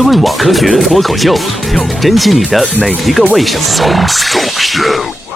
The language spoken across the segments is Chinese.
思问网科学脱口秀，珍惜你的每一个为什么。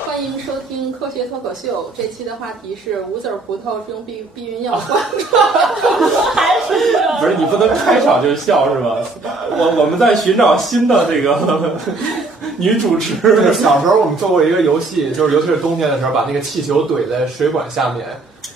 欢迎收听科学脱口秀，这期的话题是无籽葡萄是用避避孕药灌出来的，还是不是你不能开场就笑是吧？我我们在寻找新的这个 女主持。小时候我们做过一个游戏，就是尤其是冬天的时候，把那个气球怼在水管下面，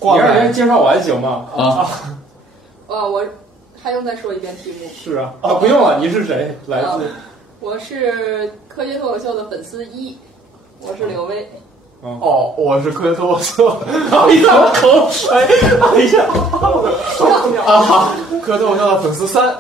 你。让人家介绍完行吗？啊，呃，我还用再说一遍题目。是啊，啊不用了，你是谁？来自？我是科学脱口秀的粉丝一，我是刘威。哦，我是科学脱口秀，哎呀 口水，哎呀，啊好，科学脱口秀的粉丝三，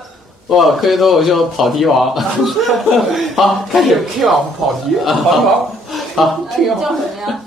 哇，科学脱口秀跑题王，好，开始。King of 跑题，跑题王，好。呃，你叫什么呀？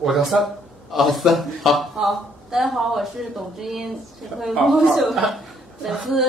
我叫三，啊三。好。好，大家好，我是董知音，是科学脱口秀的粉丝。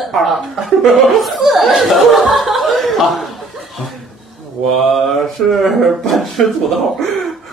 我是半吃土豆，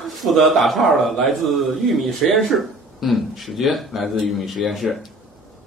负责打岔的，来自玉米实验室。嗯，史军来自玉米实验室，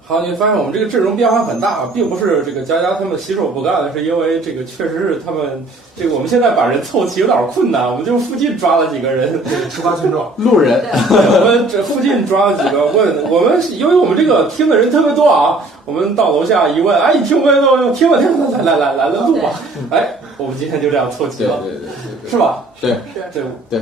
好，你发现我们这个阵容变化很大，并不是这个佳佳他们洗手不干，是因为这个确实是他们这个我们现在把人凑齐有点困难，我们就附近抓了几个人，吃瓜群众，路人，我们这附近抓了几个问我们，因为我们这个听的人特别多啊，我们到楼下一问，哎，你听没有？听了听了，来来来来来录吧，哎，我们今天就这样凑齐了，对对对对是吧？对是。对对，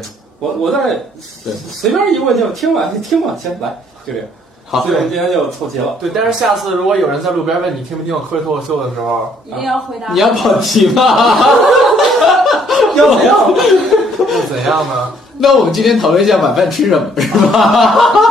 我我在对。随便一问就听吧，你听吧，行来，就这样，好所以我们今天就凑齐了。对，但是下次如果有人在路边问你听没听过科学脱口秀的时候，一定要回答。你要跑题吗？要怎样？又怎样呢？那我们今天讨论一下晚饭吃什么，是吧？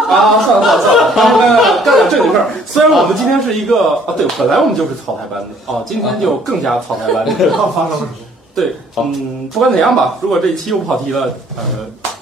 啊，算了算了算了，干点正经事儿。虽然我们今天是一个啊，对，本来我们就是草台班子啊，今天就更加草台班子。然后发生了什么？对，嗯，不管怎样吧，如果这一期又跑题了，呃，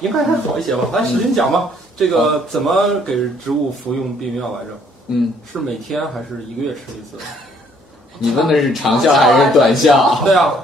应该还好一些吧。来，使劲讲吧，这个怎么给植物服用避孕药来着？嗯，是每天还是一个月吃一次？你问的是长效还是短效？对啊，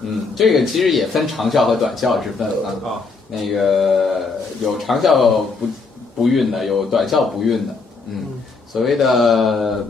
嗯，这个其实也分长效和短效之分了。啊，那个有长效不不孕的，有短效不孕的。嗯，所谓的，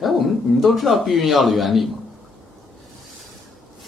哎，我们你们都知道避孕药的原理吗？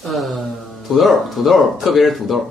呃，土豆，土豆，特别是土豆。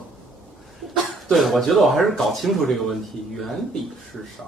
对，我觉得我还是搞清楚这个问题，原理是啥？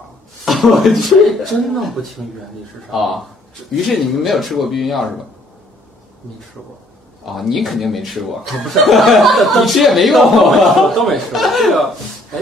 我去真弄不清原理是啥。啊！于是你们没有吃过避孕药是吧？没吃过，啊，你肯定没吃过，不是？你吃也没用。都没吃过。这个，哎，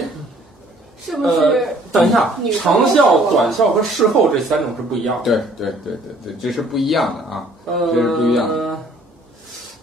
是不呃是？，等一下长效、短效和事后这三种是不一样的。对对对对对，这是不一样的啊。呃，这是不一样的。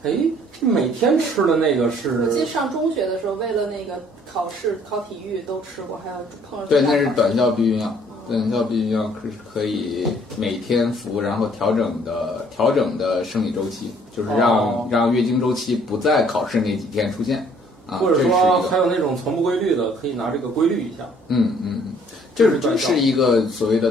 哎，这每天吃的那个是我记得上中学的时候，为了那个考试考体育都吃过，还有碰上对，那是短效避孕药。短效避孕药是可以每天服，然后调整的调整的生理周期，就是让、哦让月经周期不在考试那几天出现啊。或者说还有那种从不规律的，可以拿这个规律一下。嗯嗯嗯，这是这是一个所谓的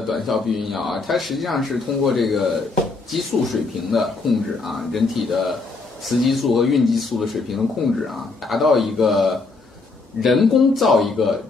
短效避孕药啊，它实际上是通过这个激素水平的控制啊，人体的雌激素和孕激素的水平的控制啊，达到一个人工造一个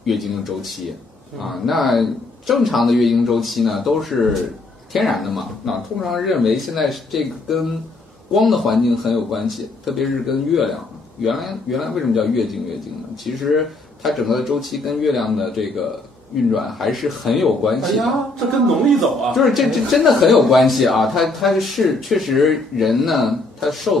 月经的周期啊。那正常的月经周期呢，都是天然的嘛。那通常认为现在是这个跟光的环境很有关系，特别是跟月亮。原来原来为什么叫月经月经呢？其实它整个的周期跟月亮的这个运转还是很有关系的。哎呀，这跟农历走啊！就是这这真的很有关系啊！它它是确实人呢，他受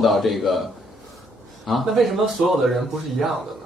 到这个啊那为什么所有的人不是一样的呢？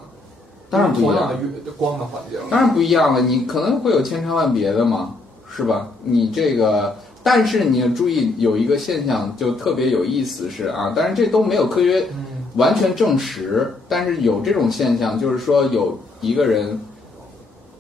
当然不一样同样的月光的环境，当然不一样了，你可能会有千差万别的嘛，是吧？你这个，但是你要注意有一个现象就特别有意思是啊，但是这都没有科学嗯，完全证实，但是有这种现象，就是说有一个人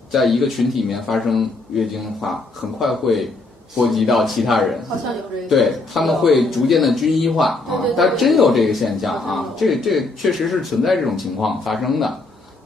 在一个群体里面发生月经的话，很快会波及到其他人。好像有这个。对，他们会逐渐的军医化啊对对，对它真有这个现象啊，这这确实是存在这种情况发生的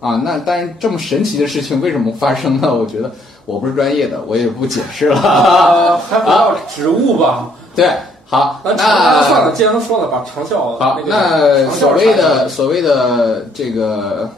啊。那但是这么神奇的事情为什么发生呢？我觉得我不是专业的，我也不解释了。呃，还不要植物吧。对，好，那算了，那既然都说了，把长效好，那所谓的所谓的这个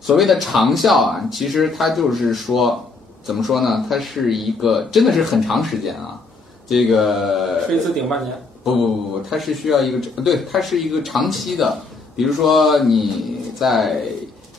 所谓的长效啊，其实它就是说怎么说呢？它是一个真的是很长时间啊，这个吃一次顶半年。不不不不，它是需要一个对，它是一个长期的，比如说你在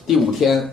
第五天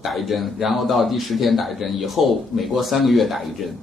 打一针，然后到第十天打一针，以后每过三个月打一针，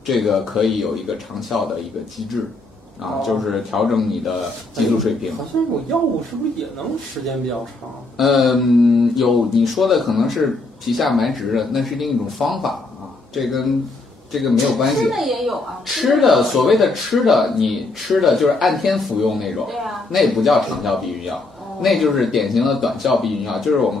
这个可以有一个长效的一个机制啊，哦就是调整你的激素水平。好像有药物是不是也能时间比较长？嗯，有你说的可能是皮下埋植的，那是另一种方法啊，这跟这个没有关系吃。的也有啊，吃的所谓的吃的，你吃的就是按天服用那种，对啊，那不叫长效避孕药，哦那就是典型的短效避孕药，就是我们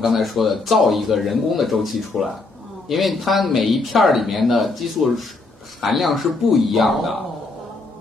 刚才说的造一个人工的周期出来，因为它每一片儿里面的激素含量是不一样的，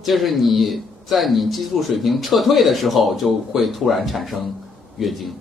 就是你在你激素水平撤退的时候，就会突然产生月经。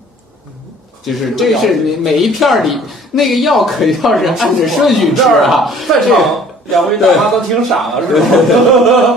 就是这是你每一片儿里那个药，可要是按着顺序吃啊，在场两位大妈都听傻了，是吧？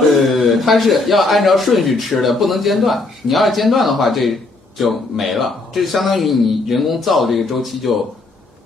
对 对对对，它是要按照顺序吃的，不能间断。你要是间断的话，这就没了，这相当于你人工造这个周期就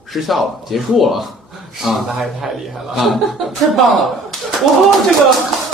失效了，结束了 啊那还太厉害了。啊！太棒了！我说这个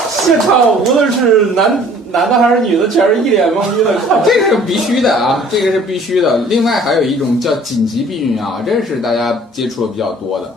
现场无论是男男的还是女的，全是一脸懵逼的 看。这个是必须的啊，这个是必须的。另外还有一种叫紧急避孕药，这是大家接触的比较多的。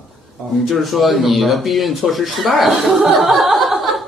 你就是说你的避孕措施失败了，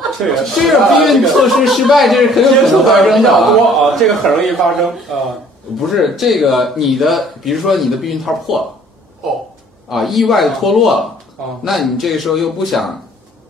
这个这个避孕措施失败，这是很有可能发生多啊，这个很容易发生啊。不是这个，你的比如说你的避孕套破了哦，啊，意外的脱落了。啊，那你这个时候又不想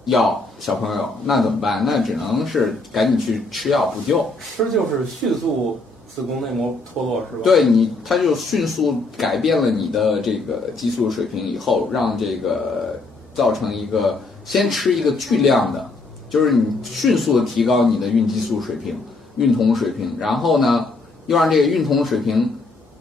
要小朋友，那怎么办？那只能是赶紧去吃药补救。吃就是迅速子宫内膜脱落是吧？，对你，它就迅速改变了你的这个激素水平以后，让这个造成一个先吃一个巨量的，就是你迅速的提高你的孕激素水平、孕酮水平，然后呢，又让这个孕酮水平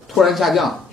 突然下降，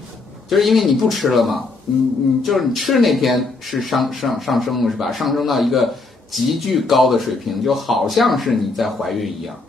就是因为你不吃了嘛，你你就是你吃那天是上上上升了是吧？上升到一个极具高的水平，就好像是你在怀孕一样。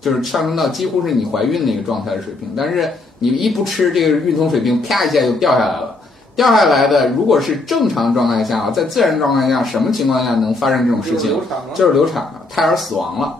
就是上升到几乎是你怀孕那个状态的水平，但是你一不吃，这个孕酮水平啪一下就掉下来了。掉下来的，如果是正常状态下啊，在自然状态下，什么情况下能发生这种事情就是流？产了。就是流产了，胎儿死亡了，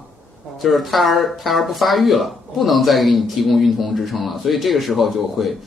就是胎儿胎儿不发育了，不能再给你提供孕酮支撑了，所以这个时候就会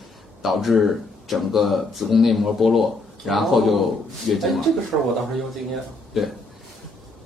导致整个子宫内膜剥落，然后就月经了，。哎这个事儿我倒是有经验。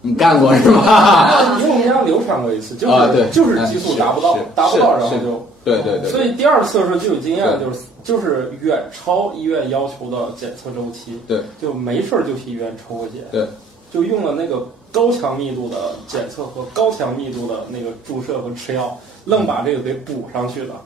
你干过是吧？因为我们家流产过一次，就是、就是激素达不到，达不到，然后就。对对对，所以第二次的时候就有经验，对就是就是远超医院要求的检测周期，对，就没事儿就去医院抽个检，对，就用了那个高强密度的检测和高强密度的那个注射和吃药，愣把这个给补上去了。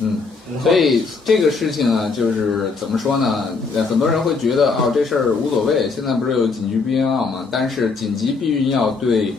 嗯，所以这个事情呢，就是怎么说呢？呃很多人会觉得哦，这事儿无所谓。现在不是有紧急避孕药吗？但是紧急避孕药对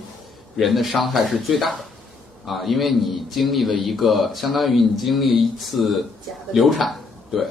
人的伤害是最大的啊，因为你经历了一个相当于你经历一次流产，对，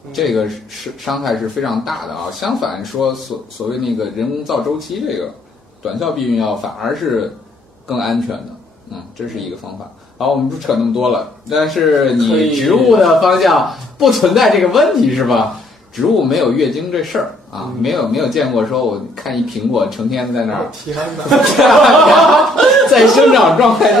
嗯这个是伤害是非常大的啊。相反说，所所谓那个人工造周期这个短效避孕药反而是更安全的，嗯，这是一个方法。好，我们不扯那么多了，但是你植物的方向不存在这个问题是吧？植物没有月经这事儿啊，没有没有见过说我看一苹果成天在那儿天哪！在生长状态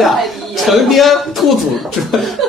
下 成天吐吐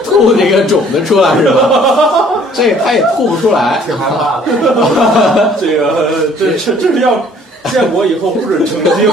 吐那个种子出来是吧？这个它也吐不出来，挺害怕的。这个这这这是要建国以后不准成精。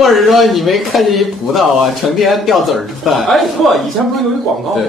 或者说你没看见一葡萄啊，成天掉籽儿出来。哎，不，以前不是有一广告吗？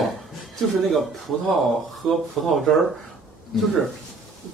就是那个葡萄喝葡萄汁儿，就是。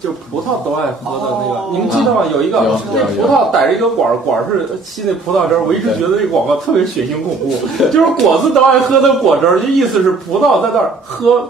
就葡萄都爱喝的那个，哦你们记得吗？有一个有那葡萄逮着一个管儿，管儿是吸那葡萄汁儿。我一直觉得这广告特别血腥恐怖，就是果子都爱喝的果汁儿，就意思是葡萄在那儿喝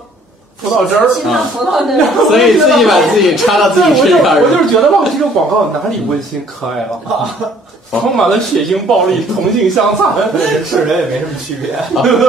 葡萄汁儿。所以自己把自己插到自己对，我就身上，我就是觉得哇，这个广告哪里温馨可爱了，充满了血腥、暴力、同性相残。人吃人也没什么区别。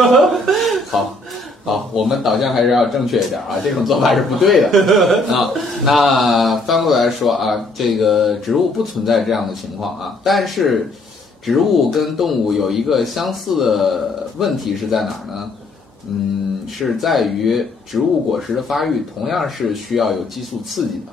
好，好，我们导向还是要正确一点啊，这种做法是不对的 啊。那翻过来说啊，这个植物不存在这样的情况啊，但是植物跟动物有一个相似的问题是在哪儿呢？嗯，是在于植物果实的发育同样是需要有激素刺激的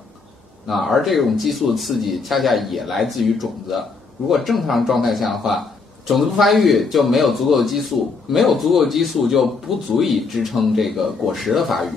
那，而这种激素的刺激恰恰也来自于种子。如果正常状态下的话，种子不发育就没有足够的激素，没有足够的激素就不足以支撑这个果实的发育，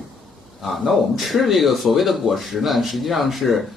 啊，那我们吃这个所谓的果实呢，实际上是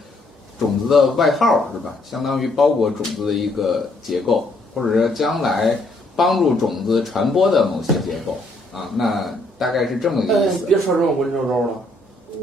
种子的外套，是吧？相当于包裹种子的一个结构，或者说将来帮助种子传播的某些结构，啊，那大概是这么个意，思。别说这么文绉绉了，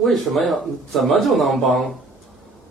为什么要怎么就能帮？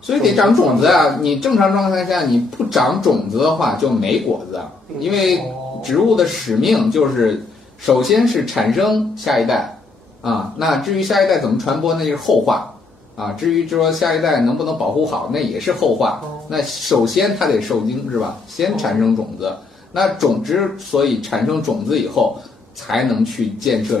所以得长种子啊！你正常状态下你不长种子的话，就没果子啊。因为植物的使命就是，首先是产生下一代，啊，那至于下一代怎么传播，那就是后话，啊，至于说下一代能不能保护好，那也是后话。那首先它得受精是吧？先产生种子，那种之所以产生种子以后，才能去建设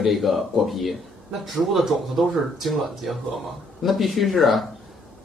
这个果皮。那植物的种子都是精卵结合吗？那必须是啊，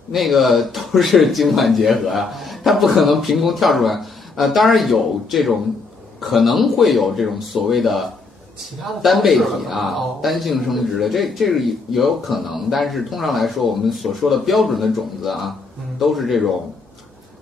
那个都是精卵结合啊，它不可能凭空跳出来。呃，当然有这种，可能会有这种所谓的其他的单倍体啊哦，单性生殖的，这这是也有可能。但是通常来说，我们所说的标准的种子啊，嗯都是这种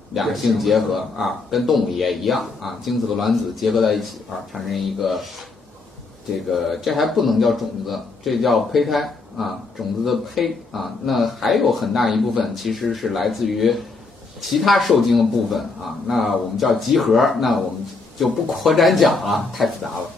两性结合啊，跟动物也一样啊，精子和卵子结合在一起啊，产生一个这个这还不能叫种子，这叫胚胎啊，种子的胚啊。那还有很大一部分其实是来自于其他受精的部分啊，那我们叫集合，那我们就不扩展讲了，太复杂了。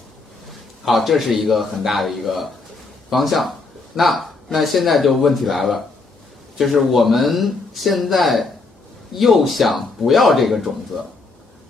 好，这是一个很大的一个方向。那那现在就问题来了，就是我们现在又想不要这个种子，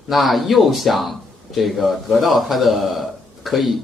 那又想这个得到它的可以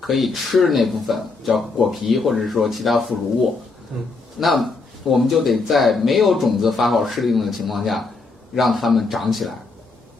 可以吃的那部分叫果皮，或者是说其他附属物。嗯，那我们就得在没有种子发号施令的情况下，让它们长起来。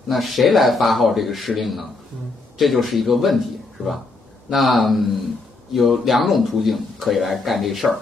那谁来发号这个施令呢？嗯，这就是一个问题，是吧？那、嗯有两种途径可以来干这事儿。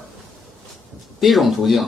第一种途径，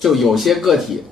就有些个体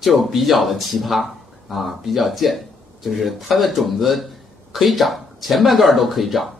就比较的奇葩啊，比较贱，就是它的种子可以长，前半段都可以长，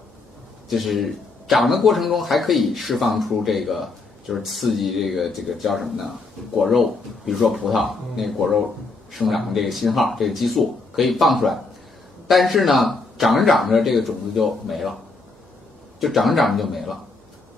就是长的过程中还可以释放出这个，就是刺激这个这个叫什么呢？果肉，比如说葡萄，那果肉生长的这个信号，这个激素可以放出来，但是呢，长着长着这个种子就没了，就长着长着就没了，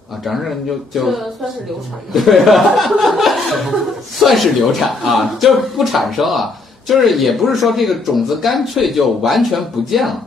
啊，长着长着就就这算是流产了？对啊，算是流产啊，就是不产生啊，就是也不是说这个种子干脆就完全不见了，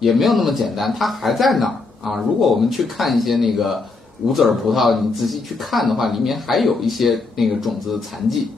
也没有那么简单，它还在那儿啊。如果我们去看一些那个无籽儿葡萄，你仔细去看的话，里面还有一些那个种子残迹，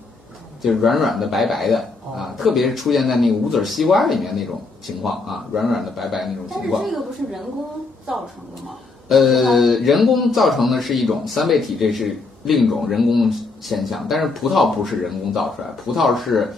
就是软软的、白白的啊，特别是出现在那个无籽儿西瓜里面那种情况啊，软软的、白白那种但是情况。这个不是人工造成的吗？呃，人工造成的是一种三倍体，这是另一种人工现象。但是葡萄不是人工造出来，葡萄是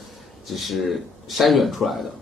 就是筛选出来的，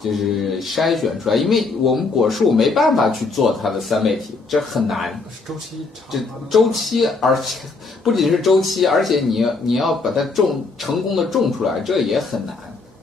就是筛选出来，因为我们果树没办法去做它的三倍体，这很难。周期长这周期，而且不仅是周期，而且你你要把它种成功的种出来，这也很难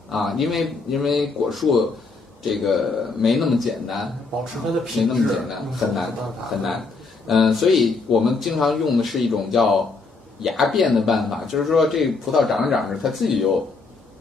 啊，因为因为果树这个没那么简单，保持它的没品质那么简单，嗯很难很难。嗯、所以我们经常用的是一种叫芽变的办法，就是说这葡萄长着长着，它自己就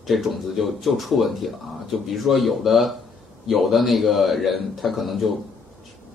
这种子就就出问题了啊。就比如说有的有的那个人，他可能就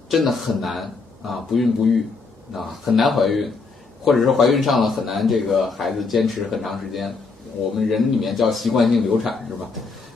真的很难啊，不孕不育啊，很难怀孕，或者是怀孕上了很难这个孩子坚持很长时间。我们人里面叫习惯性流产是吧？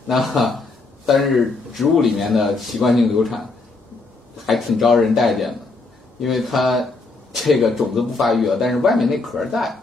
那但是植物里面的习惯性流产还挺招人待见的，因为它这个种子不发育了，但是外面那壳在，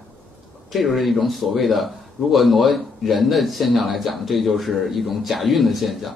这就是一种所谓的，如果挪人的现象来讲，这就是一种假孕的现象，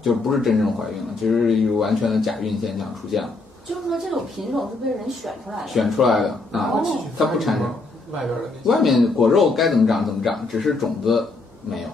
就不是真正怀孕了，就是一种完全的假孕现象出现了，就是说这种品种是被人选出来的。选出来的啊哦，它不产生。外边的那外面果肉该怎么长怎么长，只是种子没有，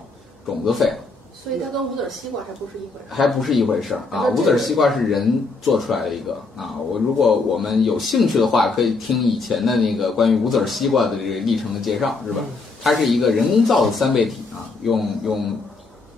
种子废了。所以它跟无籽西瓜还不是一回事。还不是一回事儿啊！无籽儿西瓜是人做出来的一个啊，我如果我们有兴趣的话，可以听以前的那个关于无籽儿西瓜的这个历程的介绍，是吧？它是一个人工造的三倍体啊，用用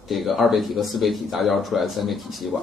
这个二倍体和四倍体杂交出来的三倍体西瓜。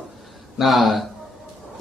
那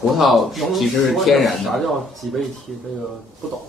葡萄其实是天然的，啥叫几倍体？这个不懂。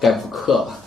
该补课了。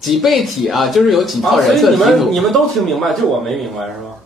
几倍体啊，就是有几套染色体组。们你们都听明白，就我没明白是吧？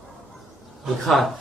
你看，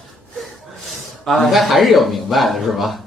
你哎，看还是有明白的是吧？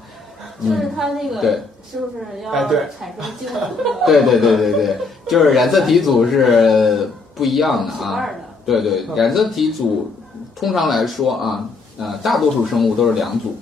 就是它那个对个是不是要哎对产生精子？对对对对对，就是染色体组是不一样的啊。的。对对，染色体组通常来说啊，呃，大多数生物都是两组，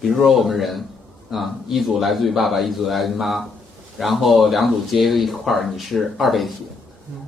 比如说我们人啊，一组来自于爸爸，一组来自于妈，然后两组结一块儿，你是二倍体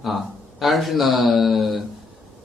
啊。但是呢，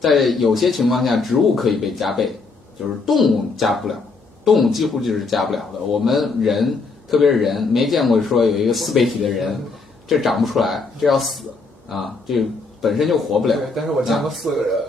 在有些情况下，植物可以被加倍，就是动物加不了，动物几乎就是加不了的。我们人，特别是人，没见过说有一个四倍体的人，这长不出来，这要死啊，这本身就活不了。对，但是我见过四个人，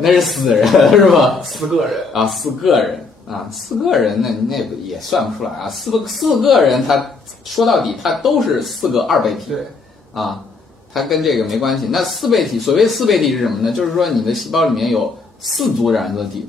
那是死人是吧？四个人，啊，四个人啊，四个人那那也算不出来啊。四个四个人，他说到底他都是四个二倍体对，啊，它跟这个没关系。那四倍体，所谓四倍体是什么呢？就是说你的细胞里面有四组染色体，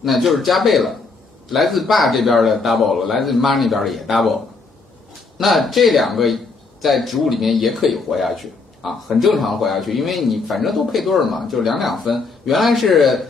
那就是加倍了，来自爸这边的 double 了，来自妈那边的也 double。那这两个在植物里面也可以活下去啊，很正常活下去，因为你反正都配对儿嘛，就两两分。原来是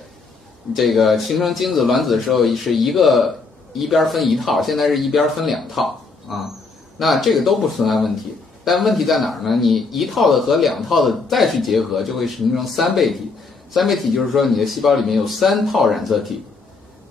这个形成精子卵子的时候是一个一边分一套，现在是一边分两套啊，那这个都不存在问题。但问题在哪儿呢？你一套的和两套的再去结合，就会形成三倍体。三倍体就是说你的细胞里面有三套染色体，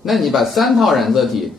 那你把三套染色体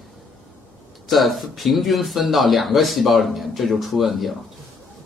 再平均分到两个细胞里面，这就出问题了。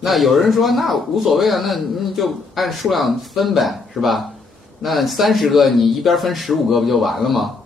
那有人说那无所谓啊，那你就按数量分呗，是吧？那三十个你一边分十五个不就完了吗？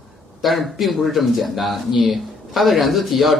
但是并不是这么简单，你它的染色体要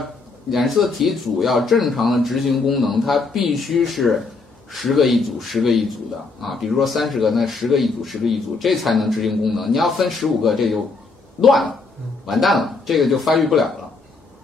染色体组要正常的执行功能，它必须是十个一组，十个一组的啊。比如说三十个，那十个一组，十个一组，这才能执行功能。你要分十五个，这就乱了，完蛋了，这个就发育不了了。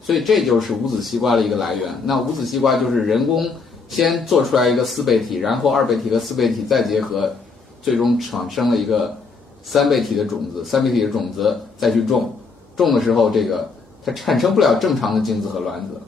所以这就是无籽西瓜的一个来源。那无籽西瓜就是人工先做出来一个四倍体，然后二倍体和四倍体再结合，最终产生了一个三倍体的种子。三倍体的种子再去种，种的时候这个它产生不了正常的精子和卵子，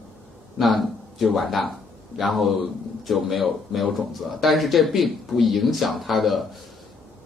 那就完蛋了，然后就没有没有种子了。但是这并不影响它的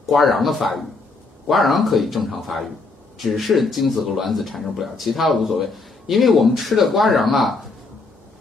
瓜瓤的发育，瓜瓤可以正常发育，只是精子和卵子产生不了，其他的无所谓。因为我们吃的瓜瓤啊，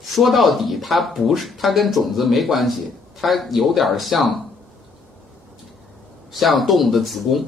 说到底它不是它跟种子没关系，它有点像像动物的子宫。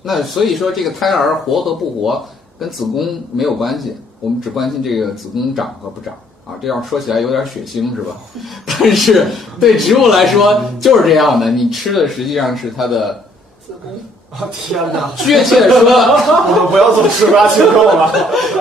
那所以说这个胎儿活和不活跟子宫没有关系，我们只关心这个子宫长和不长啊。这样说起来有点血腥是吧？但是对植物来说就是这样的，你吃的实际上是它的。子宫。啊天哪！确切的说，我们不要做吃瓜群众了。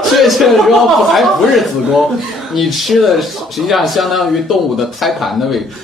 确切的说，不还不是子宫，你吃的实际上相当于动物的胎盘的位置，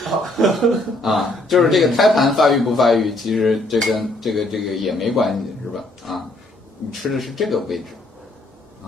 啊，就是这个胎盘发育不发育，其实这跟这个这个也没关系，是吧？啊，你吃的是这个位置，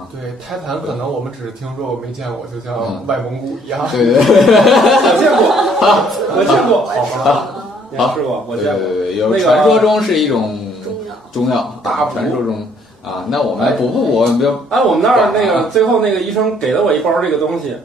对，胎盘可能我们只是听说过没见过，就像嗯外蒙古一样。对对对我见 过，我见过，好吧，你好吃过，我对见过。对对，有传说中是一种中药。大补传说中啊，那我们补不补，我们就哎，我们那儿那啊个最后那个医生给了我一包这个东西，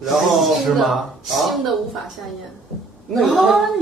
然后是吗腥的无法下咽。那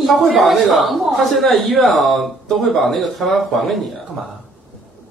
他会把那个他现在医院啊都会把那个胎盘还给你，干嘛？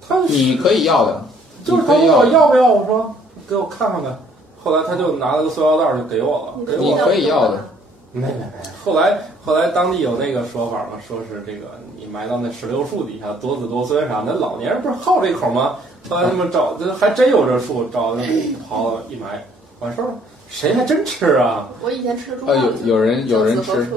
他你可以要的，就是他问我要不要，我说给我看看呗。后来他就拿了个塑料袋就给我了，给你我可以要的。没没没。后来后来当地有那个说法嘛，说是这个你埋到那石榴树底下多子多孙啥的，老年人不是好这口吗？后来他们找，这还真有这树，找刨一埋，完事儿了。谁还真吃啊？我以前吃中呃，药有有人有人吃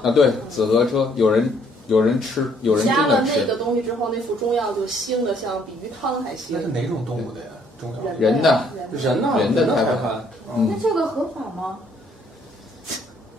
啊，对，紫河车，有人有人吃，有人真加了那个东西之后，那副中药就腥的像比鱼汤还腥那。是哪种动物的呀？中药？人的人呢？人的那这个合法吗？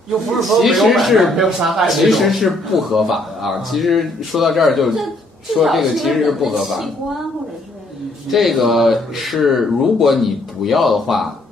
又不是说其实是没有杀害那其实是不合法的啊。其实说到这儿就说这个其实是不合法的器官或者是这个是如果你不要的话，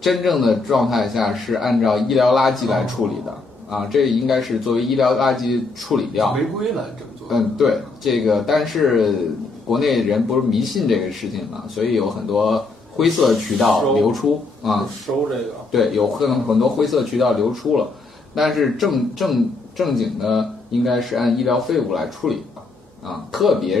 真正的状态下是按照医疗垃圾来处理的啊，这应该是作为医疗垃圾处理掉。违规了，这么做。嗯，对，这个但是国内人不是迷信这个事情嘛，所以有很多灰色渠道流出啊。收这个。对，有可能很多灰色渠道流出了，但是正正正经的应该是按医疗废物来处理的啊，特别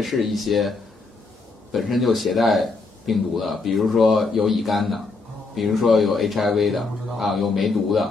是一些本身就携带病毒的，比如说有乙肝的，比如说有 HIV 的啊，有梅毒的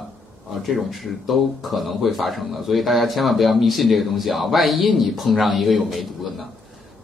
啊，这种是都可能会发生的，所以大家千万不要迷信这个东西啊！万一你碰上一个有梅毒的呢，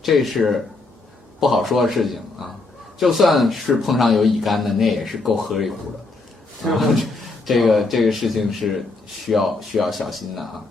这是不好说的事情啊。就算是碰上有乙肝的，那也是够喝一壶的。啊，这个这个事情是需要需要小心的啊。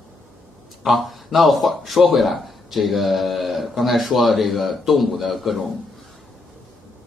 好，那我话说回来，这个刚才说了这个动物的各种，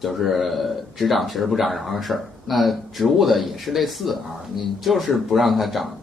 就是只长皮儿不长瓤的事儿。那植物的也是类似啊，你就是不让它长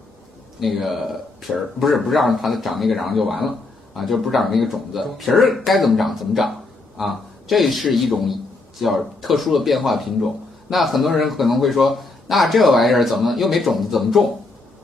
那个皮儿，不是不让它长那个瓤就完了啊，就不长那个种子，皮儿该怎么长怎么长啊。这是一种叫特殊的变化品种。那很多人可能会说，那这玩意儿怎么又没种子，怎么种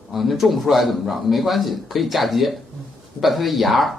啊？那种不出来怎么着？没关系，可以嫁接。你把它的芽儿，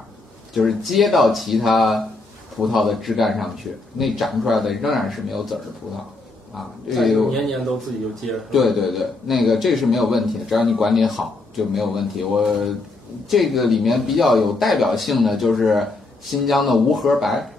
就是接到其他葡萄的枝干上去，那长出来的仍然是没有籽儿的葡萄啊。这再个年年都自己就接着。对对对，那个这是没有问题的，只要你管理好就没有问题。我这个里面比较有代表性的就是新疆的无核白？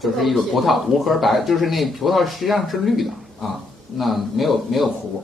就是一种葡萄无核白，就是那葡萄实际上是绿的啊，那没有没有核，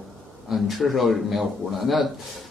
啊，你吃的时候是没有核的。那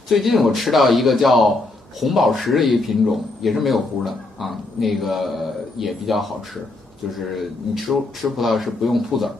最近我吃到一个叫红宝石的一个品种，也是没有核的啊，那个也比较好吃，就是你吃吃葡萄是不用吐籽儿，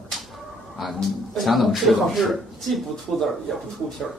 啊，你想怎么吃怎么吃。既不吐籽儿也不吐皮儿。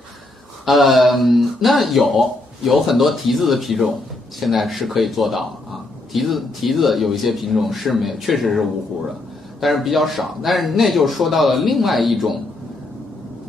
嗯，那有有很多提子的品种，现在是可以做到啊。提子提子有一些品种是没，确实是无核的，但是比较少。但是那就说到了另外一种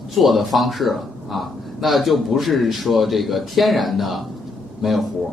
做的方式了啊，那就不是说这个天然的没有核，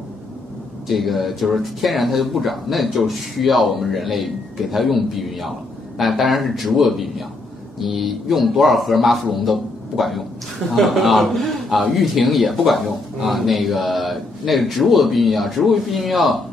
这个就是天然它就不长，那就需要我们人类给它用避孕药了。那当然是植物的避孕药，你用多少盒妈富隆都不管用啊啊啊，毽婷也不管用啊。那个那个植物的避孕药，植物避孕药，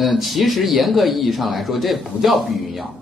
嗯，其实严格意义上来说，这不叫避孕药，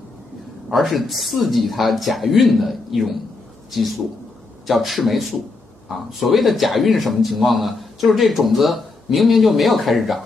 而是刺激它假孕的一种激素，叫赤霉素啊。所谓的假孕是什么情况呢？就是这种子明明就没有开始长，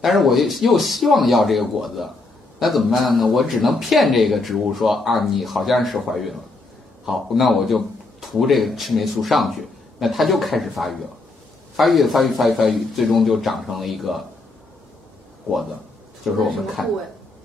但是我又希望要这个果子，那怎么办呢？我只能骗这个植物说啊，你好像是怀孕了，好，那我就涂这个赤霉素上去，那它就开始发育了，发育发育发育发育，最终就长成了一个果子，就是我们看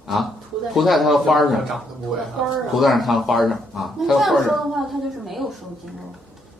啊，涂在它的花儿上，长的部位花儿涂在它的花儿上啊，它那这样说的话，它就是没有受精了。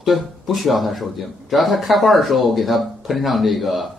对，不需要它受精，只要它开花的时候，我给它喷上这个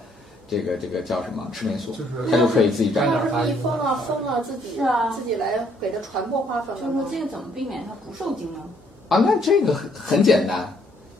这个这个叫什么赤霉素，就是它就可以自己长那。要是蜜蜂啊、蜂啊自己是啊自己来给它传播花粉就是说这个怎么避免它不受精呢？啊，那这个很很简单，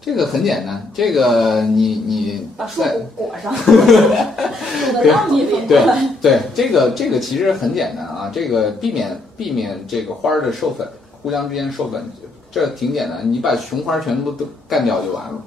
这个很简单，这个你你把树裹上，种在浪里里。对对，这个这个其实很简单啊，这个避免避免这个花儿的授粉，互相之间授粉，这挺简单，你把雄花全部都干掉就完了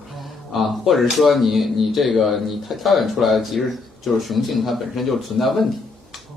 啊，或者说你你这个你它挑选出来的其实就是雄性它本身就存在问题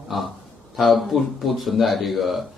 啊，它不不存在这个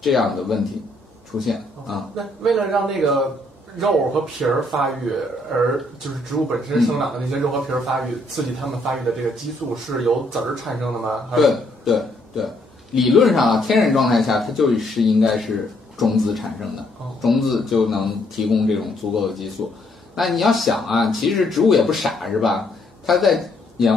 这样的问题出现啊。那为了让那个肉和皮儿发育，而就是植物本身生长的那些肉和皮儿发育，刺激它们发育的这个激素是由籽儿产生的吗？对对对，理论上啊，天然状态下它就是应该是种子产生的哦，种子就能提供这种足够的激素。那你要想啊，其实植物也不傻是吧？它在演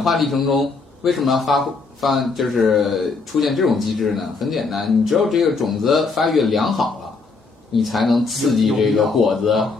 化历程中为什么要发发就是出现这种机制呢？很简单，你只有这个种子发育良好了，你才能刺激这个果子啊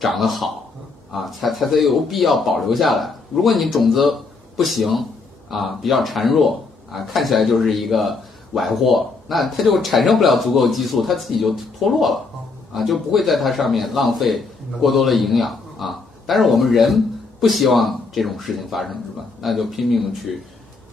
长得好啊，才才才有必要保留下来。如果你种子不行啊，比较孱弱啊，看起来就是一个崴货，那它就产生不了足够激素，它自己就脱落了啊，就不会在它上面浪费过多的营养啊。但是我们人不希望这种事情发生，是吧？那就拼命的去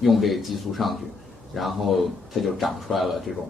用这个激素上去，然后它就长出来了这种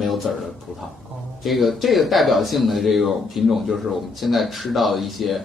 没有籽儿的葡萄。哦这个这个代表性的这种品种就是我们现在吃到的一些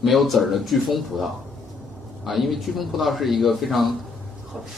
没有籽儿的飓风葡萄啊，因为飓风葡萄是一个非常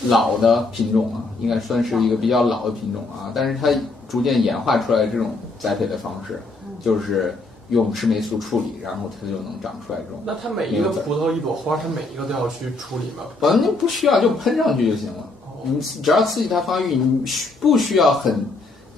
老的品种啊，应该算是一个比较老的品种啊，但是它逐渐演化出来这种栽培的方式，就是用赤霉素处理，然后它就能长出来这种。那它每一个葡萄一朵花，它每一个都要去处理吗？反正不需要就喷上去就行了哦你只要刺激它发育，你需不需要很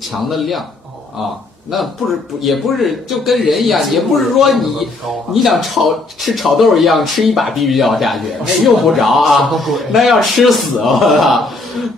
强的量哦，啊？那不是不也不是就跟人一样，也不是说你你想炒吃炒豆一样吃一把避孕药下去，那用不着啊那要吃死我操！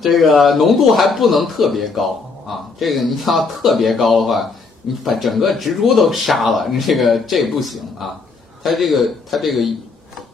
这个浓度还不能特别高啊，这个你要特别高的话，你把整个植株都杀了，你这个这不行啊。它这个它这个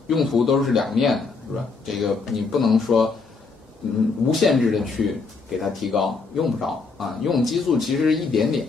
用途都是两面的，是吧？这个你不能说嗯无限制的去给它提高，用不着啊。用激素其实一点点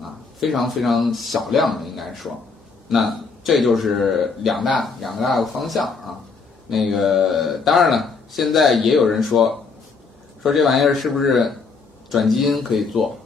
啊，非常非常小量的应该说。那这就是两大两个大的方向啊。那个当然了，现在也有人说说这玩意儿是不是转基因可以做？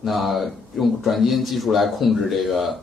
那用转基因技术来控制这个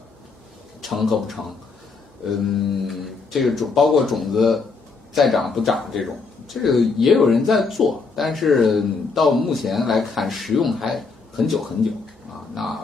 成和不成？嗯，这个种包括种子再长不长这种，这个也有人在做，但是到目前来看，使用还很久很久啊，那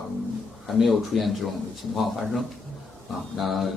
还没有出现这种情况发生啊，那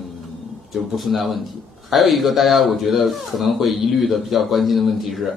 就不存在问题。还有一个大家我觉得可能会疑虑的比较关心的问题是，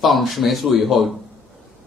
放赤霉素以后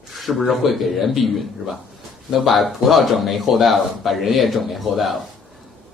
是不是会给人避孕，是吧？那把葡萄整没后代了，把人也整没后代了。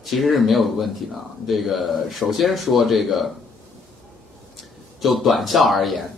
其实是没有问题的啊。这个首先说这个，就短效而言，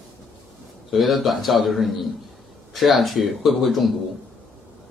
所谓的短效就是你吃下去会不会中毒？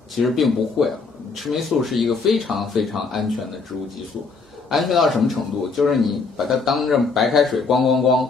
其实并不会啊。赤霉素是一个非常非常安全的植物激素，安全到什么程度？就是你把它当着白开水咣咣咣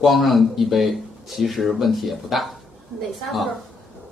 咣上一杯，其实问题也不大。哪仨字儿？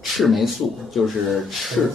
赤霉素就是赤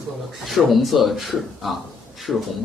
赤红色的赤啊，赤红，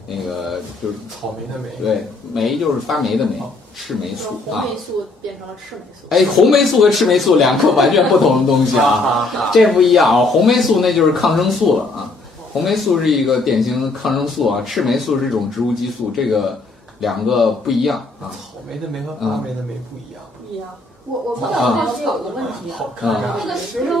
那个就是草莓的莓，对霉就是发霉的霉，赤霉素啊。红霉素变成了赤霉素。哎，红霉素和赤霉素两个完全不同的东西啊，这不一样啊。红霉素那就是抗生素了啊，红霉素是一个典型的抗生素啊，赤霉素是一种植物激素，这个两个不一样啊。草莓的莓和发霉的莓不一样，不一样。我我不啊晓得这有个问题啊，那个石榴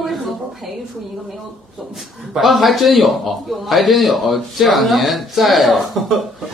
为什么不培育出一个没有种子？啊，还真有有，吗还真有。这两年在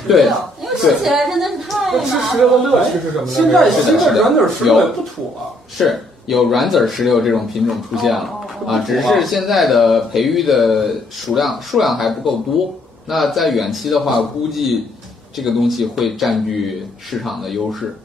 对因为吃起来真的是太吃麻烦石榴的。乐趣是什么呢？现在是现在软籽石榴也不土了，是有软籽石榴这种品种出现了。哦哦啊，只是现在的培育的数量数量还不够多。那在远期的话，估计这个东西会占据市场的优势。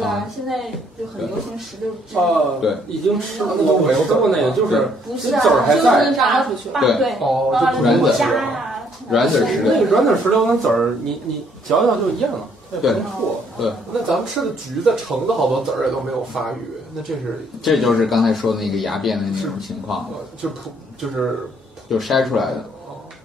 对啊，现在就很流行石榴汁。呃，对，已经吃那都没有吃过那个，就是不是啊，籽儿还就是在把它出去把对。对，哦就软籽夹呀，软籽石榴那个软籽石榴跟籽儿，你你嚼嚼就一样了，那对。不错。对，那咱们吃的橘子、橙子好多籽儿也都没有发育，那这是这就是刚才说的那个芽变的那种情况，了。就普就是就筛出来的，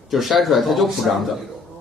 就筛出来它就不长籽儿，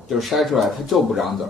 就筛出来它就不长籽儿。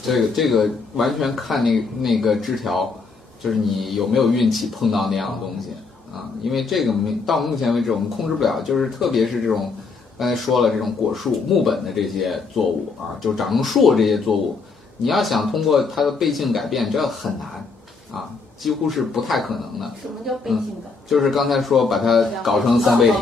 这个这个完全看那那个枝条，就是你有没有运气碰到那样的东西啊？因为这个没到目前为止我们控制不了，就是特别是这种刚才说了这种果树木本的这些作物啊，就长成树这些作物，你要想通过它的倍性改变，这很难啊，几乎是不太可能的。什么叫倍性感？就是刚才说把它搞成三倍体，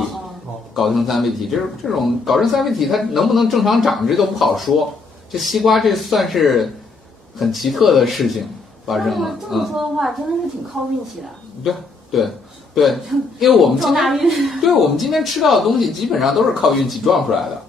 搞成三倍体，这种这种搞成三倍体，它能不能正常长，这都不好说。这西瓜这算是很奇特的事情发生了，这么嗯，说的话，真的是挺靠运气的。对对对，因为我们今天撞大运，对我们今天吃到的东西基本上都是靠运气撞出来的，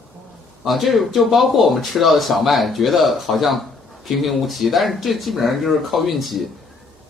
啊，这就包括我们吃到的小麦，觉得好像平平无奇，但是这基本上就是靠运气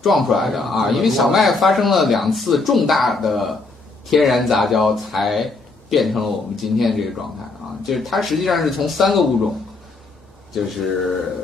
撞出来的啊，因为小麦发生了两次重大的天然杂交，才变成了我们今天这个状态啊，就是它实际上是从三个物种，就是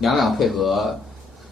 两两配合，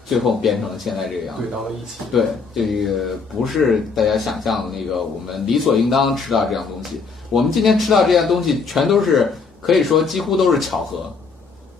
最后变成了现在这个样子对。到了一起。对，这个不是大家想象的那个我们理所应当吃到这样东西。我们今天吃到这样东西，全都是可以说几乎都是巧合。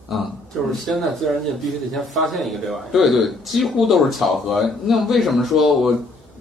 嗯，就是现在自然界必须得先发现一个这玩意儿，对对，几乎都是巧合。那为什么说我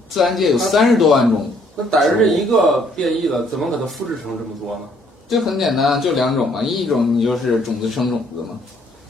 自然界有三十多万种？那逮着这一个变异了，怎么给它复制成这么多呢？就很简单，就两种嘛，一种你就是种子生种子嘛，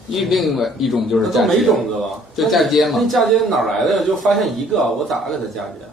一另外一种就是那都没嫁接，种子了，就嫁接嘛那嫁接哪来的呀？就发现一个，我咋给它嫁接？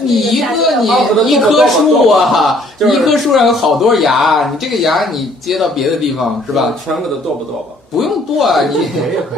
你一个你一棵树啊，一棵树上有好多芽，你这个芽你接到别的地方是吧？？全给它剁吧剁吧。不用剁啊，你。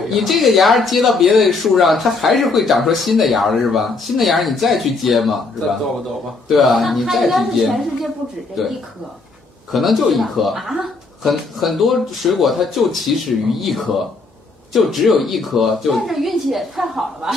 你这个芽接到别的树上，它还是会长出新的芽的是吧？新的芽你再去接嘛，是吧？剁吧剁吧。对啊，你再去接，全世界不止这对一颗，可能就一颗。啊？很很多水果它就起始于一颗，就只有一颗，就但是运气也太好了吧？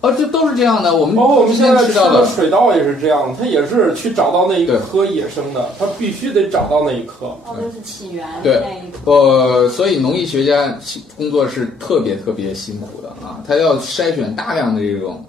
哦，这都是这样的。我们包括我们现在吃的水稻也是这样，它也是去找到那一对颗野生的，它必须得找到那一颗。哦，就是起源对那一颗。呃，所以农艺学家工作是特别特别辛苦的啊，他要筛选大量的这种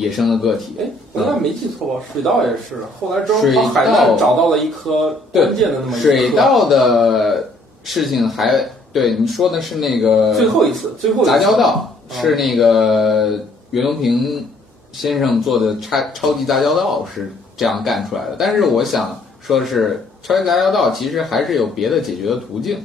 野生的个体。哎，我应该没记错吧？水稻也是，后来之后水跑海稻南找到了一颗对关键的那么一颗。水稻的事情还对你说的是那个最后一次，最后一次杂交稻，哦是那个袁隆平先生做的超超级杂交稻是这样干出来的。但是我想说的是，超级杂交稻其实还是有别的解决的途径，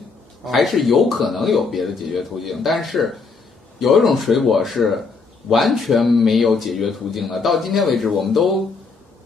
哦还是有可能有别的解决途径。但是有一种水果是完全没有解决途径了，到今天为止我们都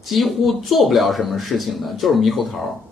几乎做不了什么事情的，就是猕猴桃。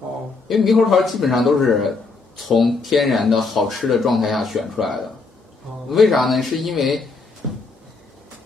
哦，因为猕猴桃基本上都是从天然的好吃的状态下选出来的。哦为啥呢？是因为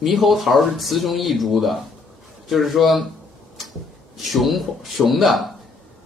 猕猴桃是雌雄异株的，就是说雄雄的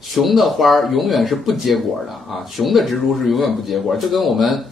雄的花儿永远是不结果的啊，雄的植株是永远不结果，就跟我们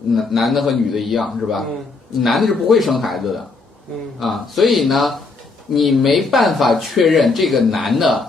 男男的和女的一样，是吧？嗯男的是不会生孩子的，嗯啊，所以呢，你没办法确认这个男的，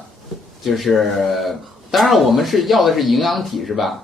就是当然我们是要的是营养体是吧？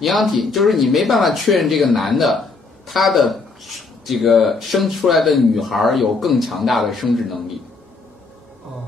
营养体就是你没办法确认这个男的他的这个生出来的女孩儿有更强大的生殖能力，哦，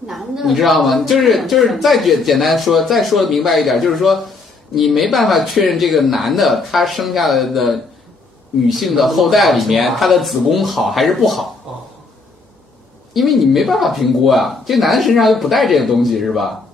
男的你知道吗？就是就是再简简单说，再说的明白一点，就是说你没办法确认这个男的他生下来的女性的后代里面她的子宫好还是不好。哦，因为你没办法评估啊，这男的身上又不带这个东西是吧？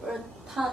不是他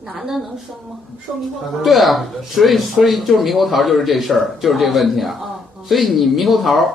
男的能生吗？说猕猴桃对啊，所以所以就是猕猴桃就是这事儿，就是这个问题啊。哦哦，所以你猕猴桃，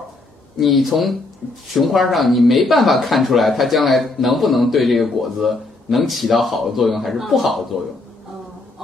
你从雄花上你没办法看出来它将来能不能对这个果子能起到好的作用还是不好的作用。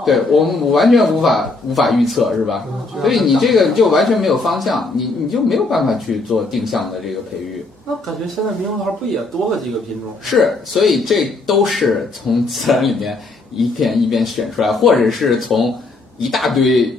对我们完全无法无法预测是吧？嗯所以你这个就完全没有方向，你你就没有办法去做定向的这个培育。那感觉现在猕猴桃不也多了几个品种？是，所以这都是从自然里面一片一片选出来，或者是从一大堆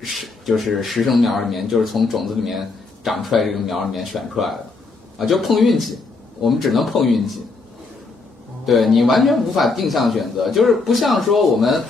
实就是实生苗里面，就是从种子里面长出来这个苗里面选出来的，啊，就碰运气，我们只能碰运气。对你完全无法定向选择，就是不像说我们，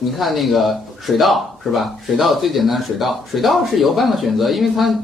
你看那个水稻是吧？水稻最简单水稻，水稻是有办法选择，因为它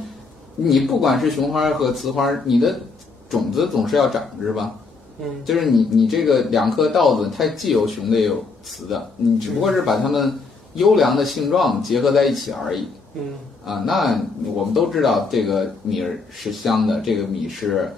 你不管是雄花和雌花，你的种子总是要长是吧？嗯就是你你这个两颗稻子，它既有雄的也有雌的，你只不过是把它们优良的性状结合在一起而已嗯啊。那我们都知道这个米儿是香的，这个米是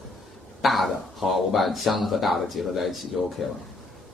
大的，好，我把香的和大的结合在一起就 OK 了。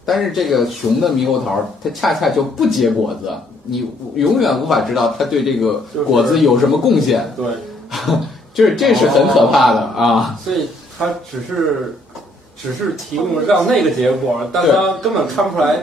但是这个熊的猕猴桃，它恰恰就不结果子，你永远无法知道它对这个果子有什么贡献，对，就是这是很可怕的啊。所以它只是只是提供让那个结果，但它根本看不出来。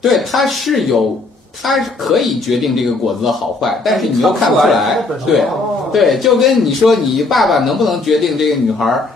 对，它是有，它是可以决定这个果子的好坏，但是你又看不出来。对。哦，对，就跟你说你爸爸能不能决定这个女孩儿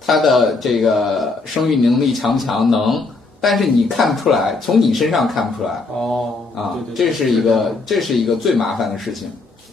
她的这个生育能力强不强，能，但是你看不出来，从你身上看不出来哦啊对，对，这是一个这是一个最麻烦的事情，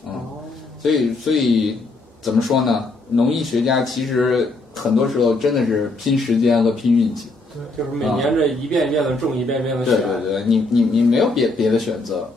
嗯，哦所以所以怎么说呢？农艺学家其实很多时候真的是拼时间和拼运气。对就是每年这一遍一遍的种，一遍一遍的对选。对对，你你你没有别别的选择，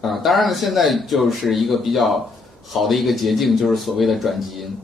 啊，当然了，现在就是一个比较好的一个捷径，就是所谓的转基因。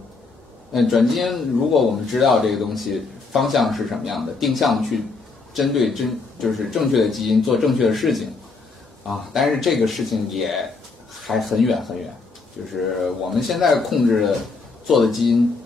嗯，转基因，如果我们知道这个东西方向是什么样的，定向去针对真就是正确的基因做正确的事情，啊，但是这个事情也还很远很远，就是我们现在控制的做的基因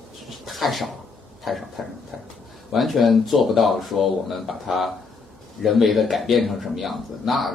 太少了，太少太少太少。完全做不到说我们把它人为的改变成什么样子，那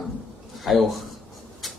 还有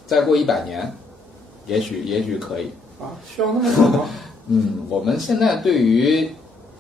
再过一百年，也许也许可以。啊，需要那么久吗？嗯，我们现在对于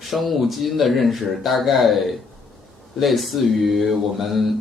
生物基因的认识，大概类似于我们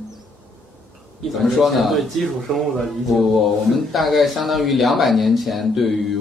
怎么说呢对基础生物的理解不，不，我们大概相当于两百年前对于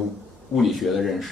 物理学的认识。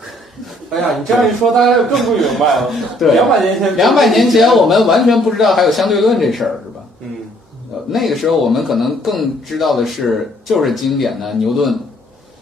哎呀，你这样一说，大家就更不明白了。对两百年前，两百年前我们完全不知道还有相对论这事儿，是吧？嗯，呃，那个时候我们可能更知道的是，就是经典的牛顿，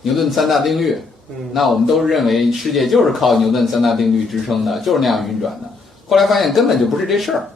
牛顿三大定律。嗯，那我们都认为世界就是靠牛顿三大定律支撑的，就是那样运转的。后来发现根本就不是这事儿，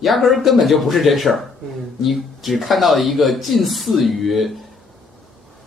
压根儿根本就不是这事儿。嗯，你只看到了一个近似于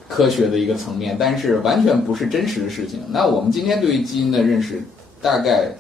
科学的一个层面，但是完全不是真实的事情。那我们今天对于基因的认识，大概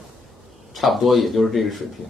差不多也就是这个水平。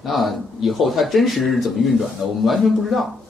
那以后它真实是怎么运转的，我们完全不知道。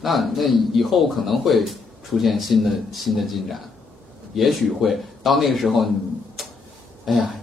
那那以后可能会出现新的新的进展，也许会到那个时候你，哎呀，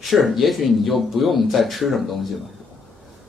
是，也许你就不用再吃什么东西了。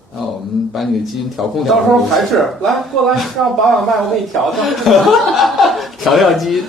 那我们把你的基因调控调到时候还是来过来让把把脉，我给你调调，调调基因，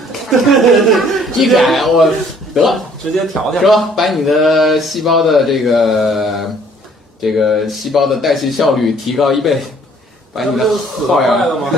一改我得直接调调。是吧把你的细胞的这个这个细胞的代谢效率提高一倍，把你的耗氧快了吗？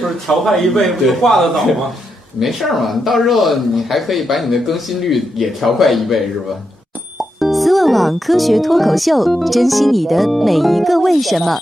不是调快一倍，不就挂得倒吗？没事儿嘛，到时候你还可以把你的更新率也调快一倍，是吧？思问网科学脱口秀，珍惜你的每一个为什么。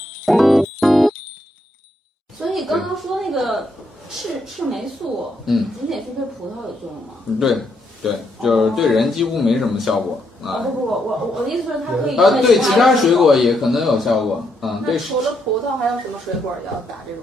所以刚刚说那个赤赤霉素，嗯，仅仅是对葡萄有作用吗？嗯对对，就是对人几乎没什么效果啊啊不不不，我我的意思是它可以啊，对其其他水果也可能有效果，嗯，对那，除了葡萄，还有什么水果要打这种？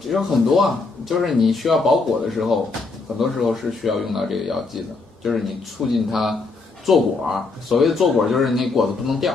其实很多啊，就是你需要保果的时候，很多时候是需要用到这个药剂的，就是你促进它做果儿。所谓的做果儿，就是那果子不能掉，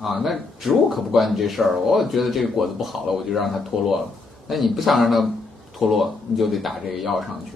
啊，那植物可不管你这事儿。我觉得这个果子不好了，我就让它脱落了。那你不想让它脱落，你就得打这个药上去，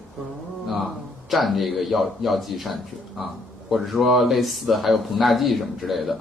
啊，蘸这个药药剂上去啊，或者说类似的还有膨大剂什么之类的，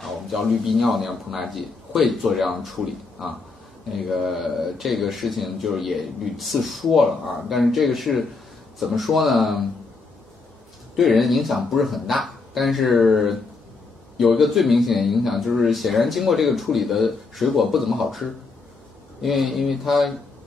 啊，我们叫氯避尿那样膨大剂，会做这样的处理啊。那个这个事情就是也屡次说了啊，但是这个是怎么说呢？对人影响不是很大，但是有一个最明显的影响就是，显然经过这个处理的水果不怎么好吃，因为因为它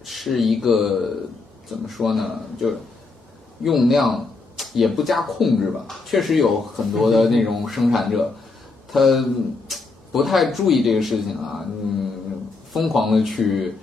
是一个怎么说呢，就用量也不加控制吧，确实有很多的那种生产者，他不太注意这个事情啊，嗯，疯狂的去，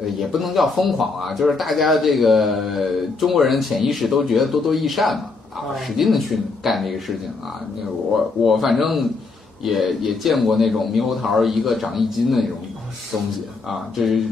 呃，也不能叫疯狂啊，就是大家这个中国人潜意识都觉得多多益善嘛，啊，使劲的去干这个事情啊。那个我我反正也也见过那种猕猴桃一个长一斤的那种东西啊，这是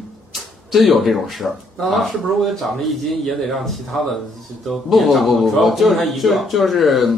真有这种事儿。那他是不是为了长这一斤，也得让其他的都不不不不主要不，就是它一就个？就是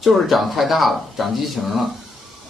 就是长太大了，长畸形了。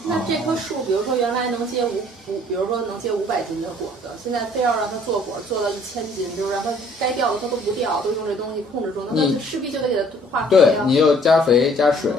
那这棵树，比如说原来能结五五，比如说能结五百斤的果子，现在非要让它做果，做到一千斤，就是让它该掉的它都不掉，都用这东西控制住，那你它势必就得给它化肥对，你又加肥加水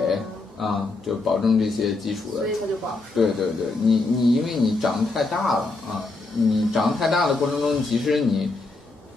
啊，就保证这些基础的所以它就不好吃。对对对，你你因为你长得太大了啊，你长得太大的过程中，其实你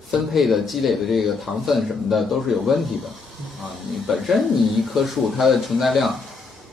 分配的积累的这个糖分什么的都是有问题的啊。你本身你一棵树它的承载量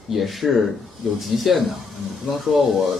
也是有极限的，你不能说我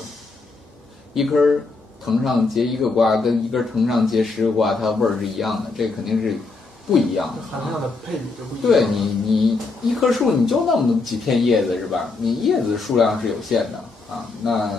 一根藤上结一个瓜，跟一根藤上结十个瓜，它味儿是一样的，这肯定是不一样的。含量的配比就不一样。对你，你一棵树你就那么几片叶子是吧？你叶子数量是有限的啊，那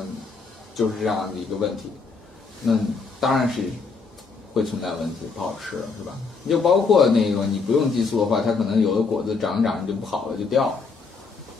就是这样的一个问题。那当然是会存在问题，不好吃了是吧？你就包括那个你不用激素的话，它可能有的果子长着长着就不好了，就掉了，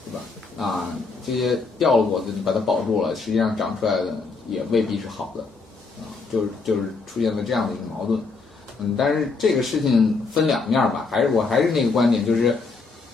对吧？啊，这些掉了果子你把它保住了，实际上长出来的也未必是好的，啊，就是就是出现了这样的一个矛盾。嗯，但是这个事情分两面吧，还是我还是那个观点，就是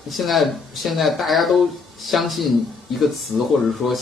现在现在大家都相信一个词，或者说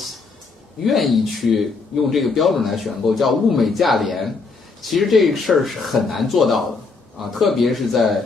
愿意去用这个标准来选购，叫物美价廉。其实这个事儿是很难做到的啊，特别是在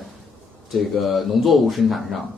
这个农作物生产上。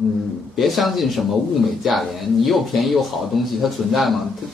嗯，别相信什么物美价廉，你又便宜又好的东西，它存在吗？它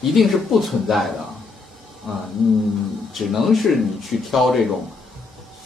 一定是不存在的啊。嗯，只能是你去挑这种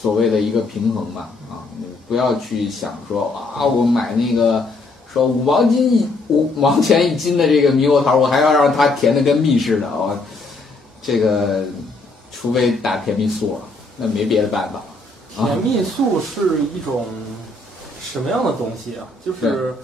所谓的一个平衡吧啊，你不要去想说啊，我买那个说五毛斤一五毛钱一斤的这个猕猴桃，我还要让它甜的跟蜜似的，我这个除非打甜蜜素，那没别的办法。甜蜜素是一种什么样的东西啊？就是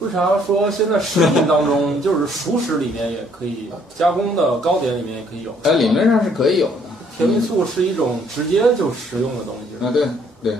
为啥说现在食品当中，就是熟食里面也可以，加工的糕点里面也可以有。哎，理论上是可以有的。甜蜜素是一种直接就食用的东西，啊，对对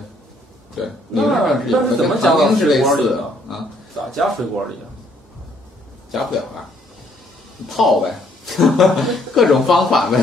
对，那上是怎么加到水果里的啊，咋加水果里啊？加不了啊，泡呗，各种方法呗。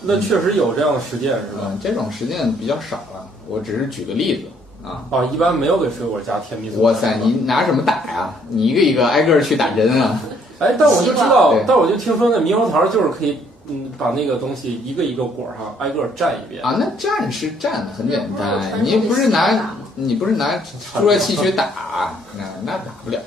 那确实有这样的实践是吧？嗯，这种实践比较少了，我只是举个例子啊。啊，一般没有给水果加甜蜜素。哇塞，你拿什么打呀？你一个一个挨个去打针啊？哎，但我就知道，但我就听说那猕猴桃就是可以，嗯，把那个东西一个一个果儿上挨个蘸一遍。啊，那蘸是蘸的很简单，嗯你不是拿你不是拿注射器去打，那那打不了，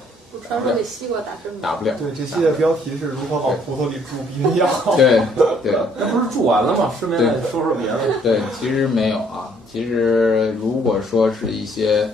就传说给西瓜打针打不了。对，这系列标题是如何往葡萄里注避孕药。对对那不是注完了吗？顺便再说说别的。对，其实没有啊。其实如果说是一些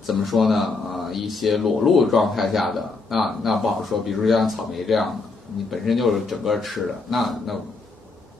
怎么说呢啊，一些裸露状态下的，那那不好说。比如像草莓这样的，你本身就是整个吃的，那那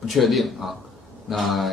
不确定啊。那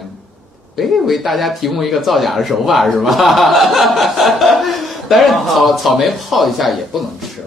哎，为大家提供一个造假的手法是吧？但是草草莓泡一下也不能吃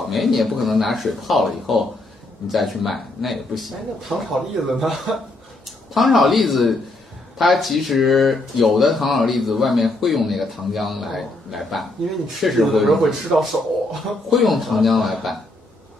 草莓你也不可能拿水泡了以后你再去卖，那也不行哎。，那糖炒栗子呢？糖炒栗子，它其实有的糖炒栗子外面会用那个糖浆来来拌，因为你确实有时候会吃到手。会用糖浆来拌。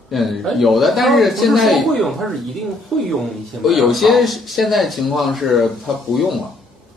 嗯哎，有的，但是现在说会用，它是一定会用一些。有些现在情况是它不用了，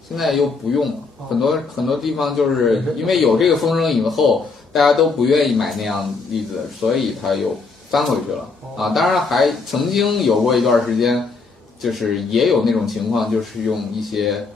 现在又不用了。哦很多很多地方就是因为有这个风声以后，大家都不愿意买那样栗子，所以它又翻回去了啊。当然还曾经有过一段时间，就是也有那种情况，就是用一些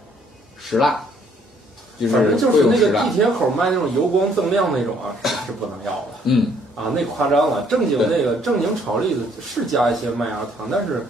石蜡，就反正是就是那个地。铁口卖那种油光锃亮那种啊，是是不能要的嗯，啊，那夸张了。正经那个正经炒栗子是加一些麦芽糖，但是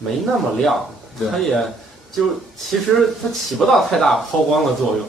没那么亮，它也就其实它起不到太大抛光的作用，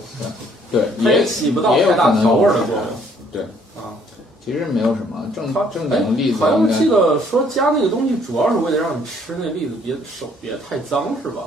对，它也也起不到太大调味儿的作用。对啊，其实没有什么正它正经栗子哎好像应该记得说加那个东西主要是为了让你吃那栗子别手别太脏是吧？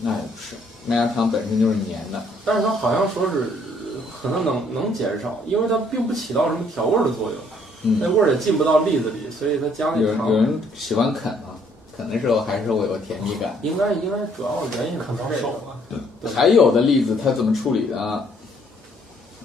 那也不是，麦芽糖本身就是粘的。但是它好像说是呃可能能能减少，因为它并不起到什么调味儿的作用，嗯那，味儿也进不到栗子里，所以它加有那糖有人喜欢啃啊，啃的时候还是会有甜蜜感。应该应该主要原因是。手了。对还有的栗子它怎么处理的啊？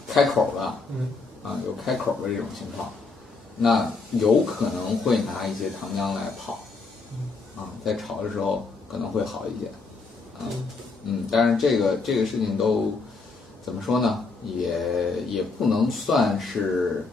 开口了，嗯，啊，有开口的这种情况，那有可能会拿一些糖浆来泡，啊，在炒的时候可能会好一些，啊，嗯，但是这个这个事情都怎么说呢？也也不能算是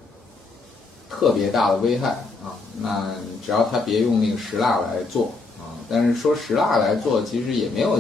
特别大的危害啊。那只要他别用那个石蜡来做啊，但是说石蜡来做，其实也没有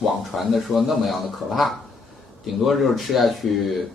网传的说那么样的可怕，顶多就是吃下去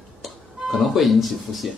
可能会引起腹泻，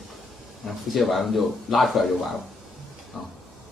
那腹泻完了就拉出来就完了。啊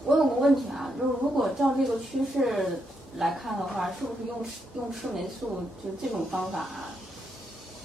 我有个问题啊，就是如果照这个趋势来看的话，是不是用用赤霉素就这种方法、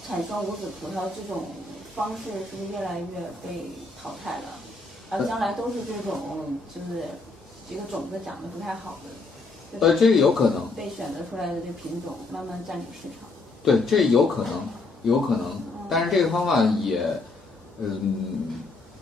产生无籽葡萄这种方式，是不是越来越被淘汰了？而将来都是这种就是这个种子长得不太好的，呃，这个有可能，被选择出来的这品种慢慢占领市场。对，这有可能，有可能，但是这个方法也，嗯，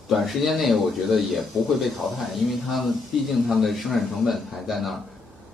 短时间内我觉得也不会被淘汰，因为它们毕竟它们的生产成本还在那儿，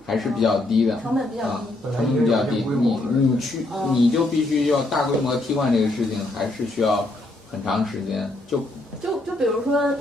还是比较低的。成本比较啊低，成本比较低，你。你去嗯你就必须要大规模替换这个事情，还是需要很长时间。就就就比如说，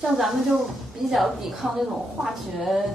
像咱们就比较抵抗那种化学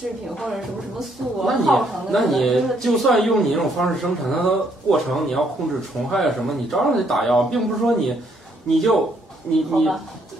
制品或者什么什么素啊那你泡成的，那你就算用你那种方式生产，它的过程你要控制虫害啊什么，你照样得打药，并不是说你你就你你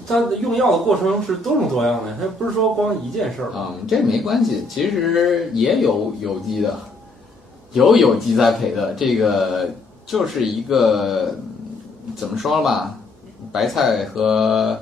它用药的过程是多种多样的，它不是说光一件事儿。嗯，这没关系，其实也有有机的，有有机栽培的，这个就是一个嗯怎么说吧，白菜和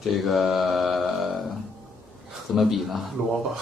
这个怎么比呢？萝卜，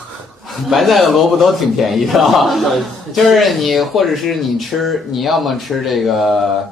白菜和萝卜都挺便宜的啊。就是你，或者是你吃，你要么吃这个，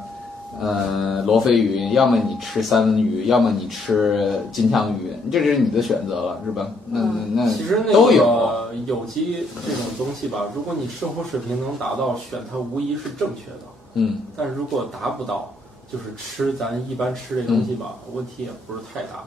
呃罗非鱼，要么你吃三文鱼，要么你吃金枪鱼，这就是你的选择了，是吧？那那其实那都有。有机这种东西吧，如果你生活水平能达到，选它无疑是正确的。嗯，但如果达不到，就是吃咱一般吃这东西吧，问题也不是太大。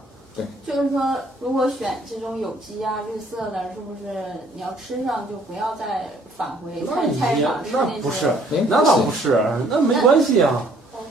就是说，如果选这种有机啊、绿色的，是不是你要吃上就不要再返回菜那你菜场吃那？不是，哎那倒不是，那没关系啊。OK。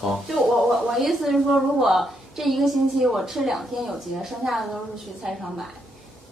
好，就我我我意思是说，如果这一个星期我吃两天有机的，剩下的都是去菜场买，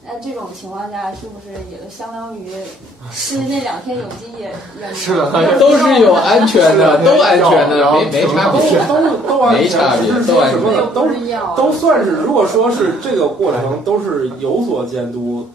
那这种情况下，是不是也就相当于吃那两天有机也也是的 都是有安全的，都安全的，没没差都别。都都安全，没差别只是都安全说什么呢？都是药，都算是，如果说是这个过程都是有所监督，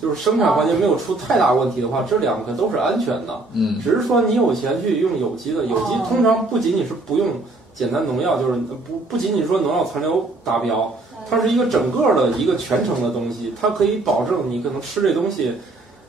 就是生产环节没有出太大问题的话，这两个都是安全的。嗯，只是说你有钱去用有机的，有机哦通常不仅仅是不用简单农药，就是不不仅仅说农药残留达标，它是一个整个的一个全程的东西，它可以保证你可能吃这东西，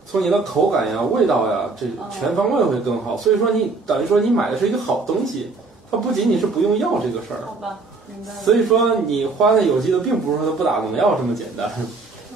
从你的口感呀、味道呀，这全方位会更好。所以说你等于说你买的是一个好东西，它不仅仅是不用药这个事儿。好吧，明白。所以说你花那有机的，并不是说它不打农药这么简单。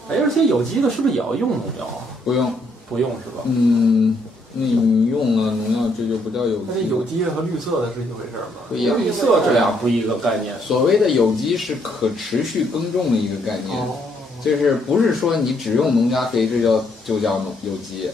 哎，而且有机的是不是也要用农药啊？不用，不用是吧？嗯，你用了农药，这就不叫有机。那这有机的和绿色的是一回事儿吗？不一样。绿色这俩不一个概念。所谓的有机是可持续耕种的一个概念，哦，就是不是说你只用农家肥，这叫就叫农有机。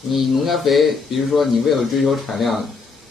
你农家肥，比如说你为了追求产量，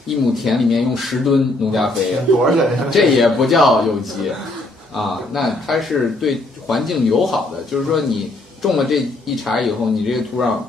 一亩田里面用十吨农家肥，多少？这也不叫有机啊。那它是对环境友好的，就是说你种了这一茬以后，你这个土壤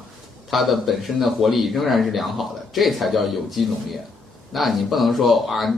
它的本身的活力仍然是良好的，这才叫有机农业。那你不能说啊，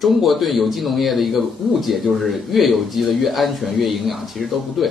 中国对有机农业的一个误解就是越有机的越安全越营养，其实都不对。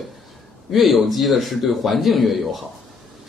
越有机的是对环境越友好，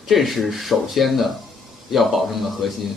这是首先的要保证的核心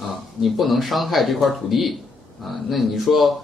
啊，你不能伤害这块土地啊。那你说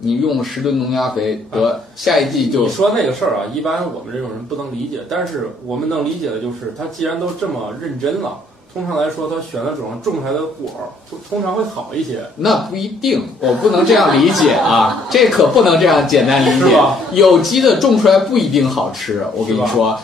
你用十吨农家肥，得下一季就你说那个事儿啊，一般我们这种人不能理解，但是我们能理解的就是，他既然都这么认真了，通常来说，他选的种种出来的果儿，通通常会好一些。那不一定，我不能这样理解啊，这可不能这样简单理解。有机的种出来不一定好吃，我跟你说，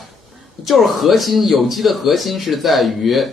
就是核心有机的核心是在于，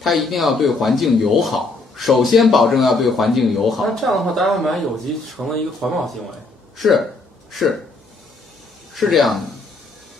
它一定要对环境友好，首先保证要对环境友好那。这样的话，大家买有机成了一个环保行为。是是是这样的，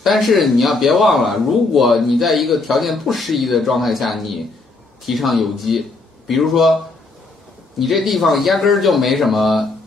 但是你要别忘了，如果你在一个条件不适宜的状态下，你提倡有机，比如说你这地方压根儿就没什么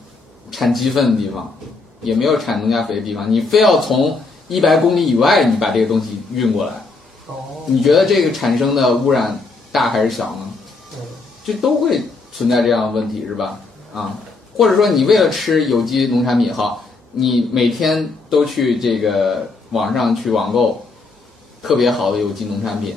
产鸡粪的地方，也没有产农家肥的地方，你非要从一百公里以外你把这个东西运过来，哦，你觉得这个产生的污染大还是小呢？这都会存在这样的问题，是吧？啊，或者说你为了吃有机农产品好，你每天都去这个网上去网购特别好的有机农产品，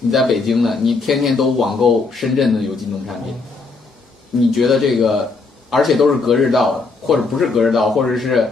你在北京呢，你天天都网购深圳的有机农产品，你觉得这个，而且都是隔日到的，或者不是隔日到，或者是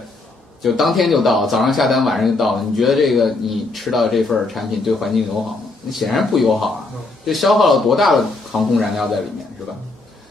就当天就到，早上下单晚上就到了，你觉得这个你吃到这份产品对环境友好吗？那显然不友好啊，这消耗了多大的航空燃料在里面，是吧？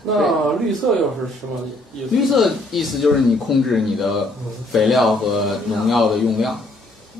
那绿色又是什么意思？绿色意思就是你控制你的嗯肥料和农药的用量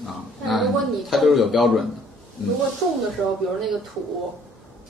啊，那如果你它都是有标准的。嗯如果种的时候，比如那个土，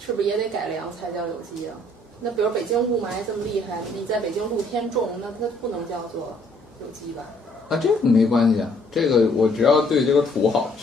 是不是也得改良才叫有机啊？那比如北京雾霾这么厉害，你在北京露天种，那它不能叫做有机吧？啊，这个没关系啊，这个我只要对这个土好，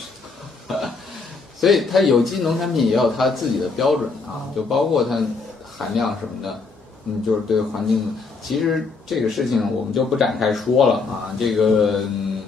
所以它有机农产品也有它自己的标准啊，就包括它含量什么的，嗯，就是对环境。其实这个事情我们就不展开说了啊，这个、嗯、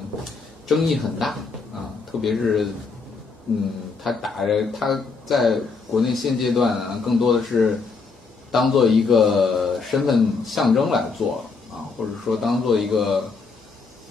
争议很大啊，特别是嗯，它打着它在国内现阶段啊，更多的是当做一个身份象征来做啊，或者说当做一个。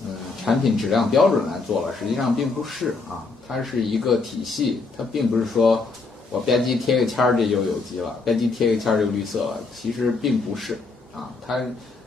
嗯，产品质量标准来做了，实际上并不是啊，它是一个体系，它并不是说我吧唧贴个签儿这就有机了，吧唧贴个签儿就绿色了，其实并不是啊，它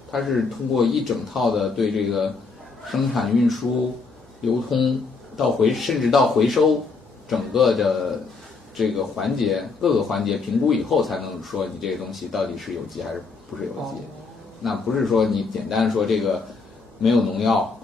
它是通过一整套的对这个生产、运输、流通到回甚至到回收整个的这个环节各个环节评估以后，才能说你这个东西到底是有机还是不是有机。那不是说你简单说这个没有农药、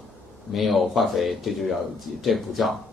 没有化肥，这就叫有机，这不叫啊，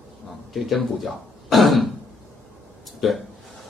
这真不叫。对，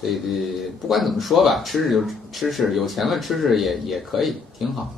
这这不管怎么说吧，吃吃就吃吃，有钱了吃吃也也可以，挺好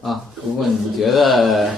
啊。如果你觉得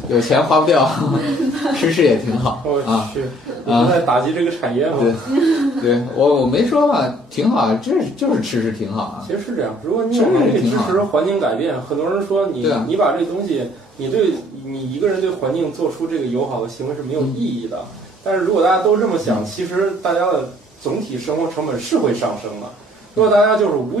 有钱花不掉，吃吃也挺好我啊。去，你是在打击这个产业吗？对，对我我没说吧，挺好，啊，这就是吃吃挺好啊。其实是这样，如果你有能力支持环境改变，很多人说你啊你把这东西，你对你一个人对环境做出这个友好的行为是没有意义的。但是如果大家都这么想，其实大家的总体生活成本是会上升的。如果大家就是无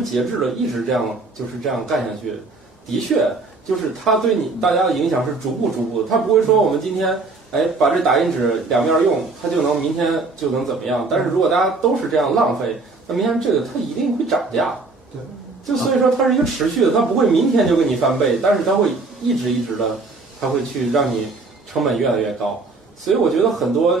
节制的一直这样就是这样干下去，的确就是它对你大家的影响是逐步逐步的，它不会说我们今天哎把这打印纸两面用，它就能明天就能怎么样。但是如果大家都是这样浪费，那明天这个它一定会涨价。对，就所以说它是一个持续的，它不会明天就给你翻倍，但是它会一直一直的，它会去让你成本越来越高。所以我觉得很多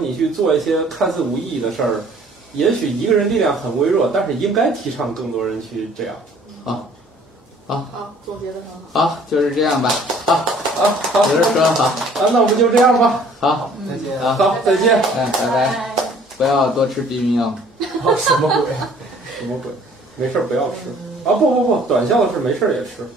你去做一些看似无意义的事儿，也许一个人力量很微弱，但是应该提倡更多人去这样。啊好，总结的很好。好，就是这样吧。好，好，好，有人说好，啊，那我们就这样吧。好，再见。好，好，再见。哎，拜拜，不要多吃避孕药。哦，什么鬼？什么鬼？没事儿不要吃啊！不不不，短效的是没事儿也吃。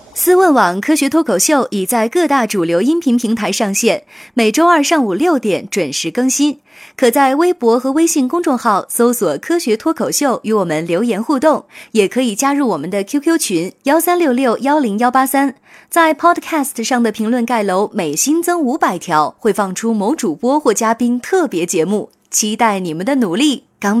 思问网科学脱口秀已在各大主流音频平台上线，每周二上午六点准时更新。可在微博和微信公众号搜索“科学脱口秀”与我们留言互动，也可以加入我们的 QQ 群幺三六六幺零幺八三。在 Podcast 上的评论盖楼每新增五百条，会放出某主播或嘉宾特别节目，期待你们的努力。刚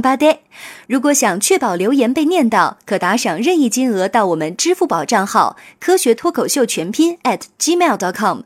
巴爹！如果想确保留言被念到，可打赏任意金额到我们支付宝账号“科学脱口秀全拼 ”at gmail.com。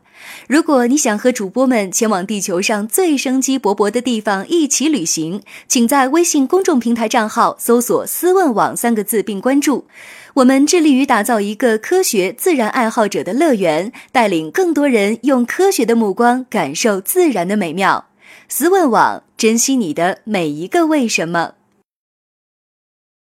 如果你想和主播们前往地球上最生机勃勃的地方一起旅行，请在微信公众平台账号搜索“思问网”三个字并关注。我们致力于打造一个科学自然爱好者的乐园，带领更多人用科学的目光感受自然的美妙。思问网，珍惜你的每一个为什么。